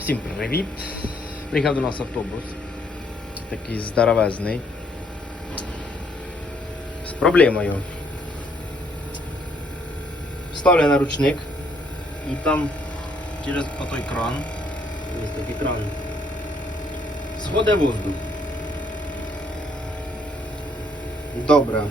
Всім привіт! Приїхав до нас автобус. Такий здоровезний. З проблемою. Ставлю на ручник і там через отой кран. Ось такий кран. Сходить воздух. Добре.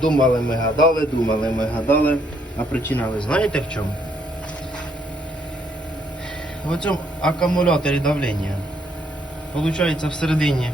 Думали ми гадали, думали ми гадали. А причина ви знаєте в чому? В цьому акумуляторі давлення. Получається всередині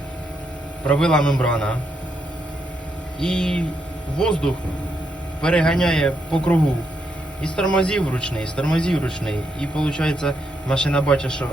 пробила мембрана. І воздух переганяє по кругу. І з тормозів ручний, з тормозів ручний. І виходить, машина бачить, що,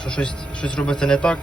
що щось, щось робиться не так,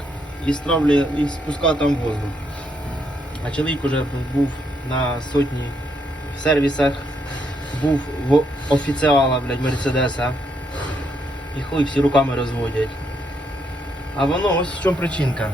і стравлює, і спускає там воздух. А чоловік уже був на сотні сервісах, був в офіціала, блядь, Мерседеса. І хуй всі руками розводять. А воно ось в чому причинка.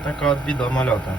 Отака от біда мальота.